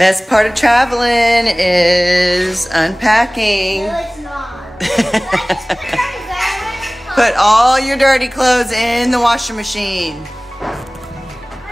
Best part of traveling is unpacking. No, it's not. Put it on the ground. Put all your dirty clothes in the washing machine. I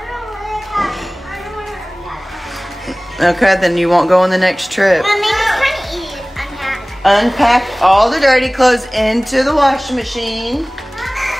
don't really have- I don't wanna unpack. Okay, then you won't go on the next trip. I mean, it's kind of easy to unpack. Unpack all the dirty clothes into the washing machine.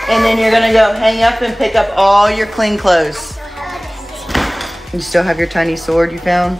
And then you're gonna go hang up and pick up all your clean clothes. You still have your tiny sword you found?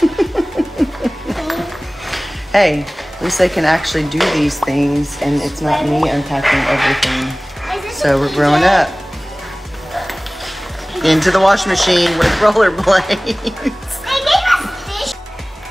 hey, at least they can actually do these things and it's not me unpacking everything. So we're growing up. Into the washing machine with rollerblades.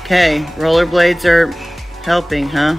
Okay, rollerblades are helping, huh?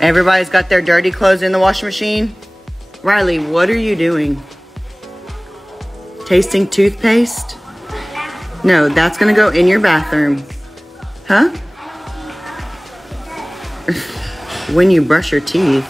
Everybody's got their dirty clothes in the washing machine. Riley, what are you doing? Tasting toothpaste? No, that's gonna go in your bathroom. Huh? when you brush your teeth.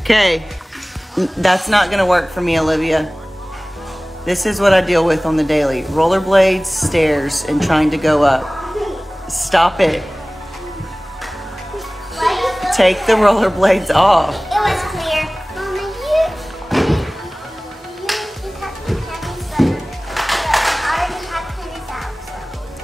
Okay, that's not gonna work for me, Olivia. This is what I deal with on the daily rollerblades, stairs, and trying to go up. Stop it. Take the rollerblades off.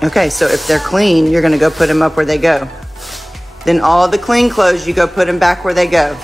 Okay, so if they're clean, you're gonna go put them up where they go. Then all the clean clothes, you go put them back where they go. No,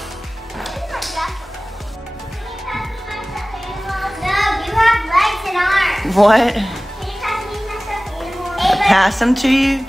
you have legs and arms. What? Pass me my stuffed animal? Ava, Pass them to you?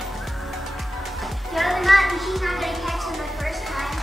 up and she's not gonna catch them the first time.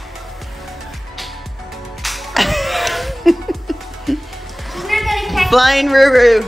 she's not gonna catch Flying Ruru.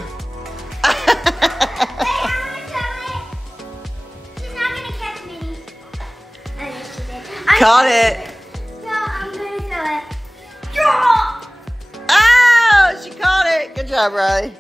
Caught it. No, I'm gonna throw it. Draw! Oh, she caught it. Good job, Riley.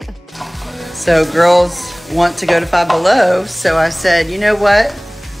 so girls want to go to Five Below, so I said, you know what?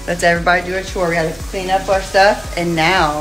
Let's everybody do a chore. We got to clean up our stuff, and now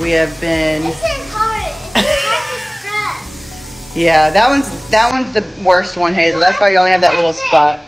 we have been. This is hard. It's hard to stress. Yeah, that one's that one's the worst one, Hazel. That's why you only have that little spot.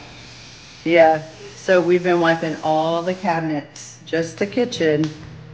Yeah. So we've been wiping all the cabinets, just the kitchen.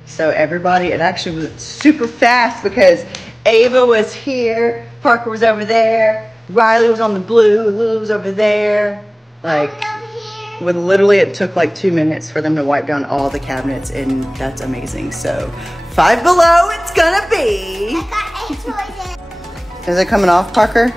So everybody, it actually was super fast because Ava was here, Parker was over there, Riley was on the blue, Lulu was over there. Like, Over here. with literally, it took like two minutes for them to wipe down all the cabinets, and that's amazing. So, five below, it's gonna be. I got eight. Is it coming off, Parker? No.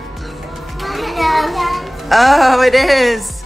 Oh, it is.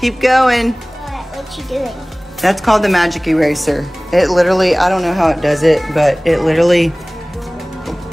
Keep going. What, what you doing? That's called the magic eraser. It literally, I don't know how it does it, but it literally,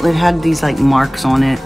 it had these like marks on it.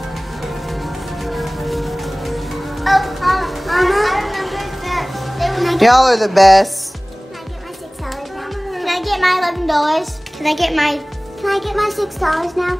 Oh, Mama, Mama, I remember that they were Y'all are the best. Can I get my six dollars now? Can I get my eleven dollars? Can I get my? Can I get my six dollars now?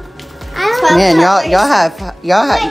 I don't Man, y'all, y'all have, y'all have, Wait,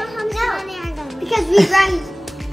no, because we run.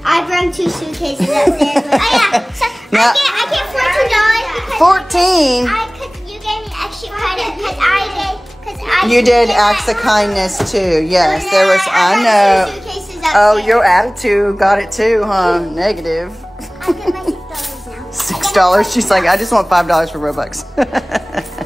I've run two suitcases upstairs. Oh yeah, so Now- I get I get fourteen dollars 14. I you gave me extra credit because I because I You did acts of kindness too. Yes, So there was, now I know. Oh, your attitude got it too, huh? Negative. I get my six dollars now. Six dollars. She's like, I just want five dollars for Robux.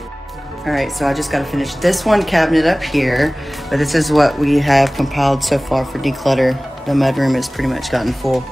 All right, so I just got to finish this one cabinet up here, but this is what we have compiled so far for declutter. The mudroom has pretty much gotten full.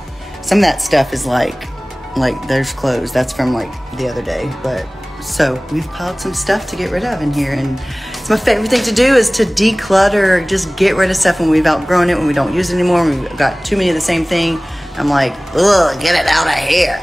Some of that stuff is like, like there's clothes. That's from like the other day, but so we've piled some stuff to get rid of in here, and it's my favorite thing to do is to declutter, just get rid of stuff when we've outgrown it, when we don't use it anymore, when we've got too many of the same thing. I'm like, ugh, get it out of here.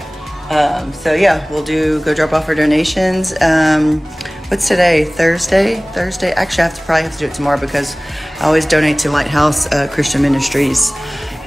Um, so yeah, we'll do go drop off our donations. Um, what's today? Thursday. Thursday. Actually, I have to probably have to do it tomorrow because I always donate to Lighthouse uh, Christian Ministries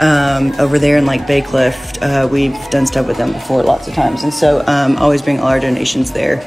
um, over there in like Bacliff. Uh, we've done stuff with them before lots of times, and so um, always bring all our donations there.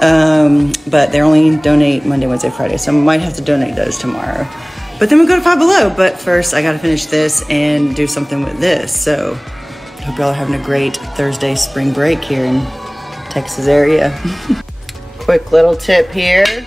Um, but they only donate Monday, Wednesday, Friday, so I might have to donate those tomorrow. But then we go to Five Below. But first, I got to finish this and do something with this. So. Hope y'all are having a great Thursday spring break here in Texas area. Quick little tip here.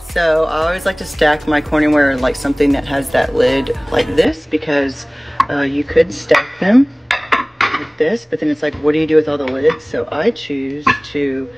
So I always like to stack my Corningware like something that has that lid like this because uh, you could stack them like this, but then it's like, what do you do with all the lids? So I choose to,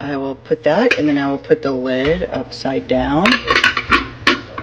I will put that and then I will put the lid upside down.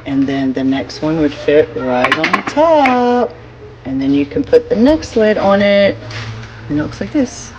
And then the next one would fit right on top. And then you can put the next lid on it. And it looks like this.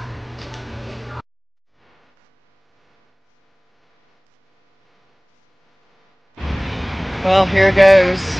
Well, here goes.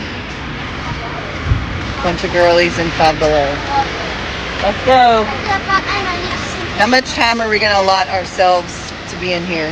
Bunch of girlies in Five Below. Let's go. How much time are we going to allot ourselves to be in here?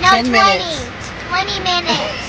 No, 10 20. minutes. 20 minutes.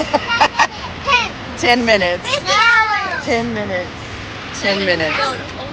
10 minutes. 10 minutes. 10 minutes.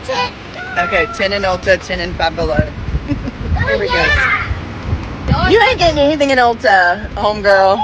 10. Okay, 10 in Ulta, 10 in Five Below. Oh, here we go. You ain't getting anything in Ulta, homegirl.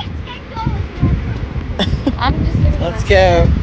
I'm just Let's go.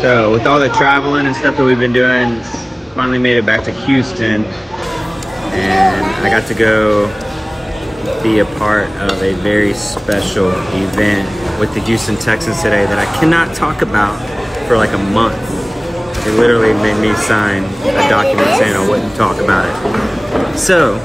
So with all the traveling and stuff that we've been doing, finally made it back to Houston, and I got to go be a part of a very special event with the Houston Texans today that I cannot talk about for like a month. They literally made me sign a document saying I wouldn't talk about it. So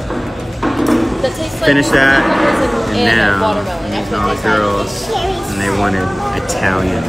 finish that, and now all the girls, and they wanted Italian.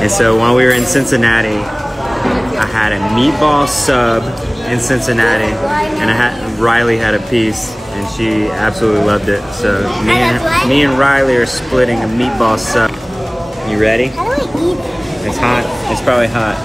And so while we were in Cincinnati, I had a meatball sub in Cincinnati, and I had Riley had a piece, and she absolutely loved it. So me and me and Riley are splitting a meatball sub. You ready? How do I eat it? It's hot. It's probably hot.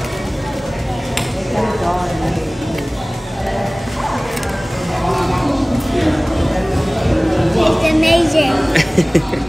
Oh It's amazing.